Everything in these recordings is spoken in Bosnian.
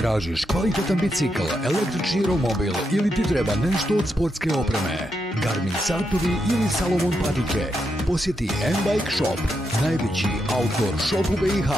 Tražiš kvalitetan bicikl, električni romobil ili ti treba nešto od sportske opreme? Garmin satovi ili Salomon patike? Posjeti M-Bike Shop, najveći outdoor shop u BiH.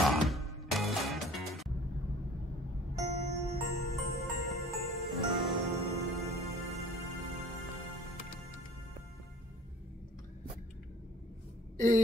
I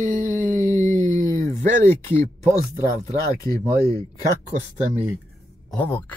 veliki pozdrav, dragi moji, kako ste mi ovog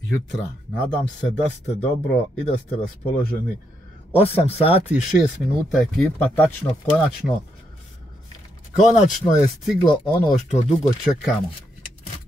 jutra? Nadam se da ste dobro i da ste raspoloženi. 8 sati i 6 minuta ekipa, tačno, konačno, konačno je stiglo ono što dugo čekamo.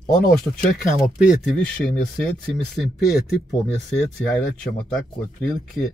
Ono što čekamo pet i više mjeseci, mislim pet i pol mjeseci, aj rećemo tako otprilike,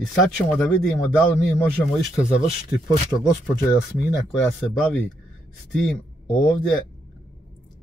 I sad ćemo da vidimo da li mi možemo išto završiti, pošto gospođa Jasmina koja se bavi s tim ovdje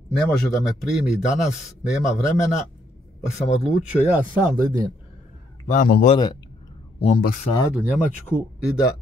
ne može da me primi danas, nema vremena, pa sam odlučio ja sam da idem vamo gore u ambasadu Njemačku i da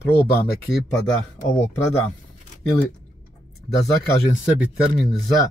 probam ekipa da ovo predam ili da zakažem sebi termin za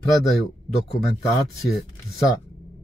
predaju dokumentacije za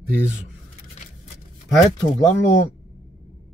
vizu. Pa eto, uglavnom,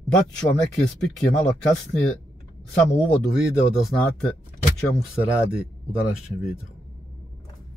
dat ću vam neke spike malo kasnije, samo uvod u video da znate o čemu se radi u današnjem videu.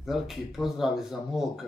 Veliki pozdrav za mog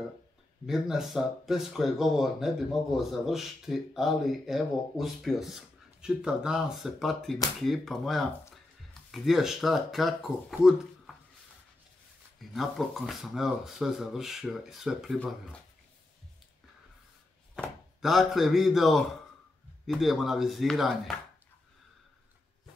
Mirnesa, bez koje govor ne bi mogao završiti, ali evo, uspio sam. Čitav dan se patim ekipa moja, gdje, šta, kako, kud. I napokon sam evo sve završio i sve pribavio. Dakle, video, idemo na viziranje.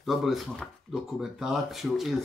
Dobili smo dokumentaciju iz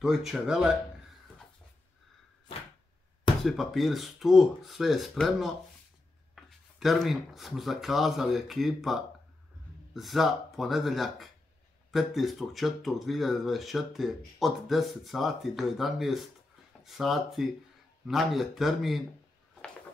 Deutsche Welle. Svi papiri su tu, sve je spremno. Termin smo zakazali ekipa za ponedeljak 15.4.2024 od 10 sati do 11 sati. Nam je termin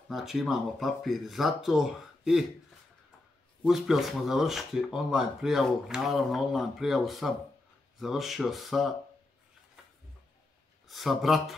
Znači imamo papir za to i uspjeli smo završiti online prijavu. Naravno online prijavu sam završio sa sa bratom.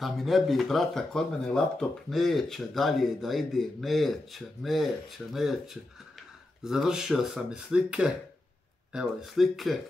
Da mi ne bi brata kod mene laptop neće dalje da ide, neće, neće, neće. Završio sam i slike, evo i slike.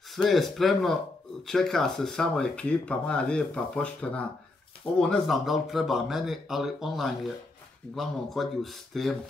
Sve je spremno, čeka se samo ekipa, moja lijepa, poštena, Ovo ne znam da li treba meni, ali online je uglavnom kod u sistemu,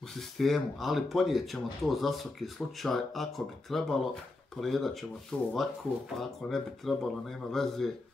u sistemu, ali ponijet ćemo to za svaki slučaj, ako bi trebalo, poredat ćemo to ovako, pa ako ne bi trebalo, nema veze.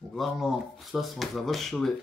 Uglavnom, sve smo završili,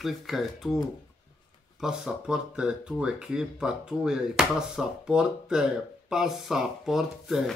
slika je tu, pasaporte je tu, ekipa, tu je i pasaporte, pasaporte.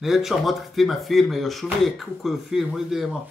Neću vam otkriti ime firme, još uvijek u koju firmu idemo,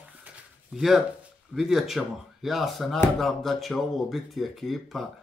jer vidjet ćemo, ja se nadam da će ovo biti ekipa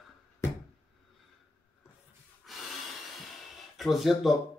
kroz jedno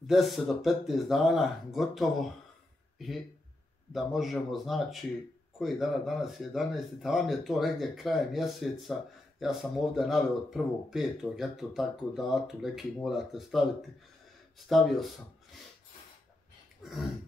10 do 15 dana gotovo i da možemo znači koji dana danas je 11. Tam je to negdje kraj mjeseca. Ja sam ovdje naveo od prvog petog, eto tako datu, neki morate staviti. Stavio sam.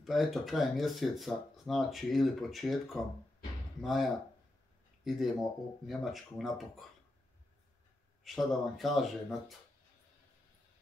Pa eto, kraj mjeseca znači ili početkom maja idemo u Njemačku napokon. Šta da vam kažem, eto.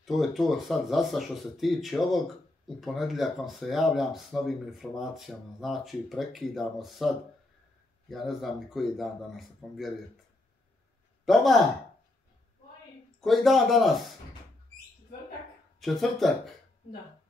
to? To je to sad zasa što se tiče ovog. U ponedljak vam se javljam s novim informacijama. Znači prekidamo sad. Ja ne znam ni koji dan danas, ako vam vjerujete. Doma! Koji dan danas? Četvrtak. Četvrtak? Da.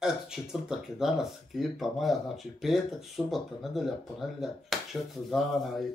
Eto, četvrtak je danas, ekipa moja, znači petak, subota, nedelja, ponedeljak, četiri dana i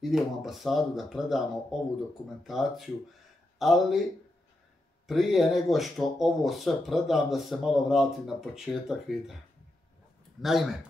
idemo u ambasadu da predamo ovu dokumentaciju, ali prije nego što ovo sve predam, da se malo vratim na početak videa. Naime,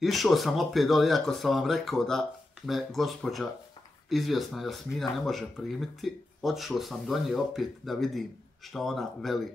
išao sam opet dole, iako sam vam rekao da me gospođa izvjesna Jasmina ne može primiti, otišao sam do nje opet da vidim što ona veli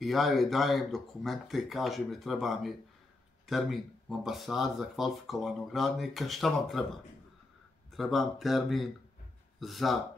i ja joj dajem dokumente i kažem mi treba mi termin u ambasad za kvalifikovanog radnika. Šta vam treba? Trebam termin za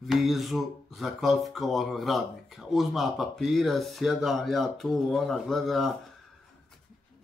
vizu za kvalifikovanog radnika. Uzma papire, sjedam ja tu, ona gleda,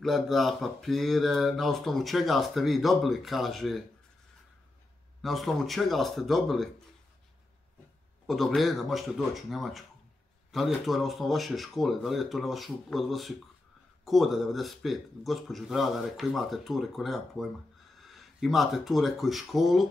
gleda papire, na osnovu čega ste vi dobili, kaže, na osnovu čega ste dobili odobrenje da možete doći u Njemačku. Da li je to na osnovu vaše škole, da li je to na vašu, od vašeg koda 95, gospođu draga, reko imate tu, reko nema pojma. Imate tu, reko i školu,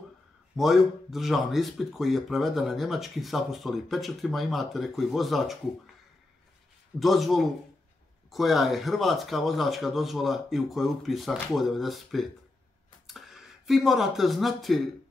moju državni ispit koji je preveden na njemački s apostoli pečetima, imate, reko i vozačku dozvolu koja je hrvatska vozačka dozvola i u kojoj je upisan kod 95. Vi morate znati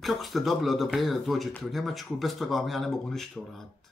kako ste dobili odobrenje da dođete u Njemačku, bez toga vam ja ne mogu ništa uraditi.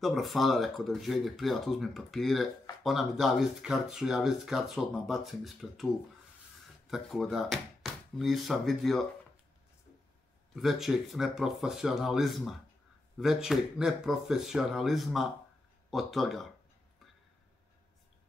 Dobro, hvala, rekao, doviđenje, prijat, uzmem papire, ona mi da vizit karticu, ja vizit karticu odmah bacim ispred tu, tako da nisam vidio većeg neprofesionalizma, većeg neprofesionalizma od toga.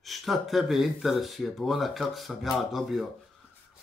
Šta tebe interesuje, Bona, kako sam ja dobio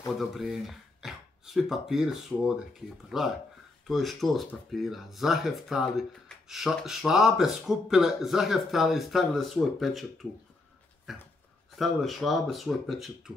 odobrenje? Evo, svi papiri su ovdje, ekipa, gledaj, to je što s papira, zaheftali, švabe skupile, zaheftali i stavile svoj pečet tu. Evo, stavile švabe svoj pečet tu.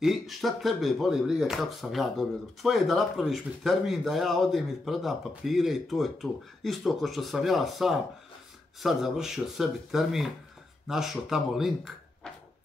I šta tebe boli briga kako sam ja dobio? Tvoje je da napraviš mi termin, da ja odem i predam papire i to je to. Isto ko što sam ja sam sad završio sebi termin, našao tamo link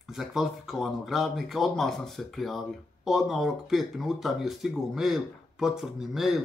za kvalifikovanog radnika, odmah sam se prijavio. Odmah u roku 5 minuta mi je stigao mail, potvrdni mail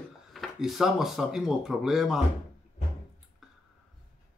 i samo sam imao problema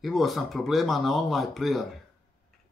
imao sam problema na online prijavi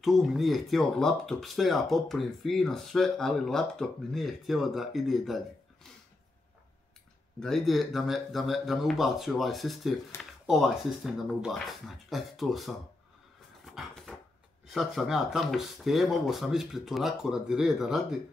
tu mi nije htio laptop, sve ja popunim fino, sve, ali laptop mi nije htio da ide dalje. Da ide, da me, da me, da me ubaci ovaj sistem, ovaj sistem da me ubaci. Znači, eto to sam. Sad sam ja tamo u sistemu, ovo sam ispred onako radi reda, radi.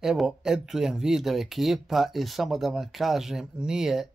Evo, edujem video ekipa i samo da vam kažem, nije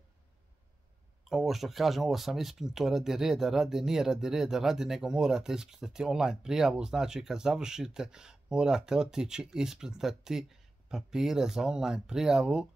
ovo što kažem, ovo sam isprinto radi reda, radi, nije radi reda, radi, nego morate isprintati online prijavu, znači kad završite, morate otići isprintati papire za online prijavu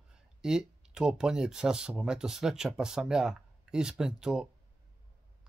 i to ponijeti sa sobom. Eto, sreća pa sam ja isprinto,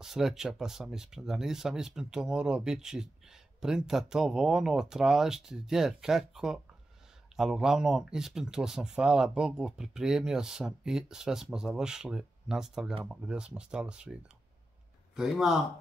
sreća pa sam isprinto. Da nisam isprinto, morao biti printat ovo, ono, tražiti gdje, kako, ali uglavnom isprinto sam, hvala Bogu, pripremio sam i sve smo završili nastavljamo gdje smo stali s video. Da ima,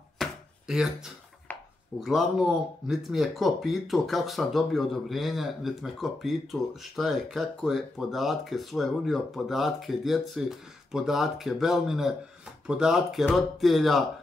eto, uglavnom, niti mi je ko pitao kako sam dobio odobrenje, niti me ko pitao šta je, kako je, podatke svoje unio, podatke djeci, podatke Belmine, podatke roditelja,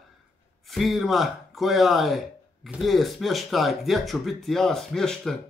firma koja je, gdje je smještaj, gdje ću biti ja smješten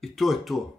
i to je to.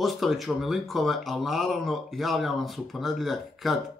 Ostavit ću vam linkove, ali naravno javljam vam se u ponedeljak kad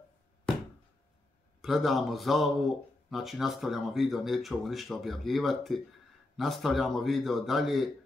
predamo za ovu, znači nastavljamo video, neću ovo ništa objavljivati, nastavljamo video dalje.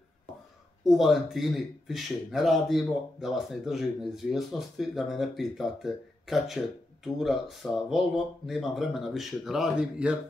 U Valentini više ne radimo, da vas ne držim na izvjesnosti, da me ne pitate kad će tura sa Volvo, nemam vremena više da radim jer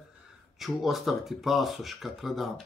ću ostaviti pasoš kad predam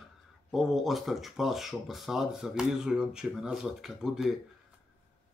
ovo, ostavit ću pasoš ambasadi za vizu i on će me nazvati kad bude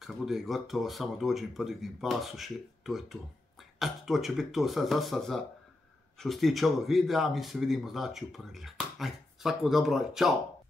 kad bude gotovo, samo dođem, podignem pasoš to je to. Eto, to će biti to sad za sad za što se tiče ovog videa, mi se vidimo znači u ponedljak. Ajde, svako dobro, čao!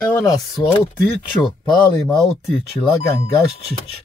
Evo nas u autiću, palim autić i lagan gaščić.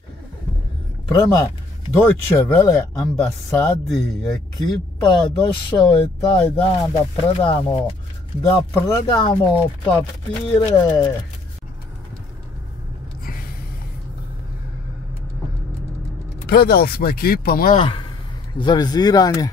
Prema Deutsche Welle ambasadi ekipa došao je taj dan da predamo da predamo papire. Predali smo ekipa moja za viziranje.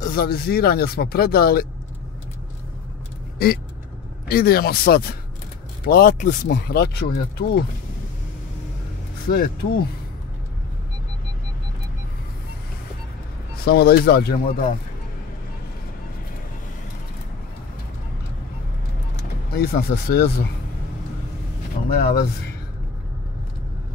Za viziranje smo predali. I idemo sad. Platili smo račun je tu. Sve je tu. Samo da izađemo da nisam se svezu ali nema veze.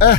E,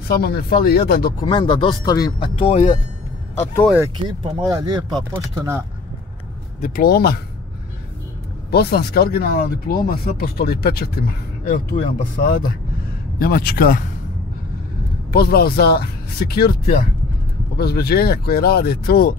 samo mi fali jedan dokument da dostavim, a to je, a to je ekipa moja lijepa poštena diploma. Bosanska originalna diploma s apostoli pečetima. Evo tu je ambasada. Njemačka. Pozdrav za security obezbeđenja koje radi tu.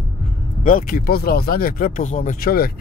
Veliki pozdrav za njeg. Prepoznao me čovjek.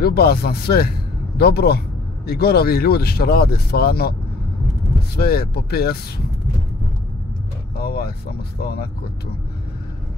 Ljubazan, sve dobro. I gorovi ljudi što rade stvarno. Sve je po PS-u. Ovaj samo stao onako tu.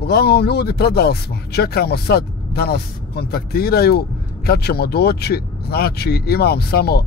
Uglavnom ljudi predali smo. Čekamo sad da nas kontaktiraju kad ćemo doći. Znači imam samo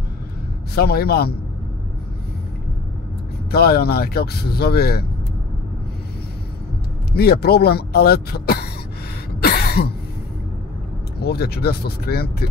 samo imam taj onaj kako se zove nije problem, ali eto ovdje ću desno skrenuti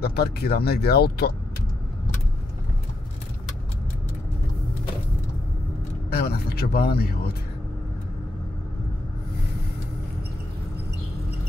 da parkiram negdje auto Evo nas na čobani ovdje.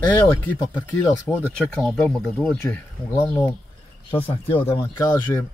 E, evo ekipa, parkirali smo ovdje, čekamo Belmo da dođe. Uglavnom, što sam htio da vam kažem,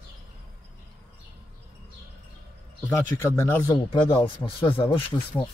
znači kad me nazovu, predali smo sve, završili smo.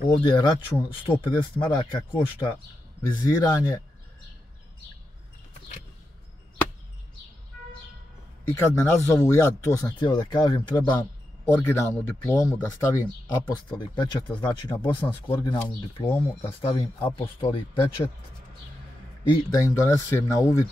Ovdje je račun 150 maraka, košta viziranje. I kad me nazovu, ja to sam htio da kažem, trebam originalnu diplomu da stavim apostoli pečeta, znači na bosansku originalnu diplomu da stavim apostoli pečet i da im donesem na uvid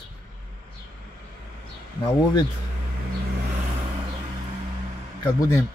na uvid kad budem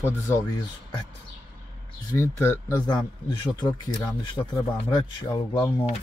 podizao vizu. Eto. Izvinite, ne znam ni što trokiram, ni što trebam reći, ali uglavnom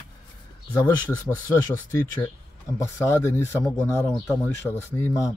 završili smo sve što se tiče ambasade, nisam mogao naravno tamo ništa da snimam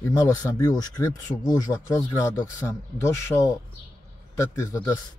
i malo sam bio u škripcu, gužva kroz grad dok sam došao 15 do 10.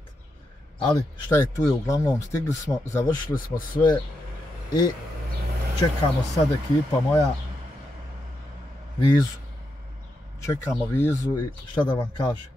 Ali šta je tu je, uglavnom stigli smo, završili smo sve i čekamo sad ekipa moja vizu. Čekamo vizu i šta da vam kažem.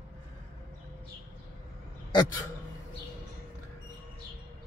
Eto.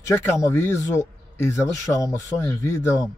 Čekamo vizu i završavamo s ovim videom.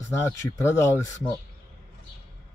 Znači, predali smo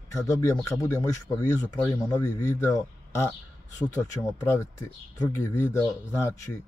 kad dobijemo, kad budemo išli po vizu, pravimo novi video, a sutra ćemo praviti drugi video, znači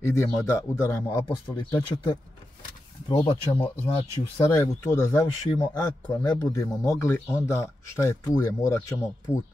idemo da udaramo apostoli pečete, probat ćemo, znači u Sarajevu to da završimo, ako ne budemo mogli, onda šta je tu je, morat ćemo put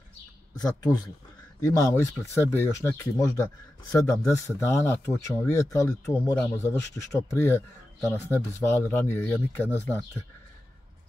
za Tuzlu. Imamo ispred sebe još neki možda 70 dana, to ćemo vidjeti, ali to moramo završiti što prije, da nas ne bi zvali ranije, jer nikad ne znate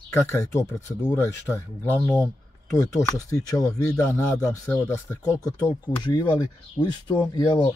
kakva je to procedura i šta je. Uglavnom, to je to što se tiče ovog videa. Nadam se evo, da ste koliko toliko uživali u istom i evo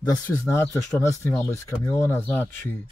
da svi znate što ne snimamo iz kamiona. Znači,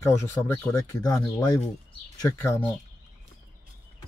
kao što sam rekao neki dan u live čekamo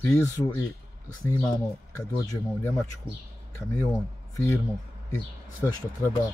vizu i snimamo kad dođemo u Njemačku kamion, firmu i sve što treba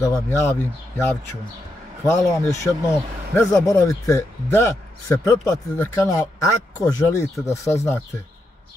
da vam javim, javit ću vam. Hvala vam još jednom. Ne zaboravite da se pretplatite na kanal ako želite da saznate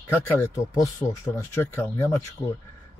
kakav je to posao što nas čeka u Njemačkoj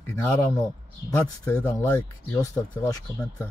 i naravno bacite jedan like i ostavite vaš komentar.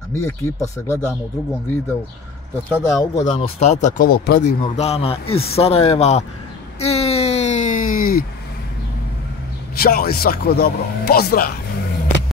A mi ekipa se gledamo u drugom videu. Do tada ugodan ostatak ovog predivnog dana iz Sarajeva i Ćao i svako dobro. Pozdrav!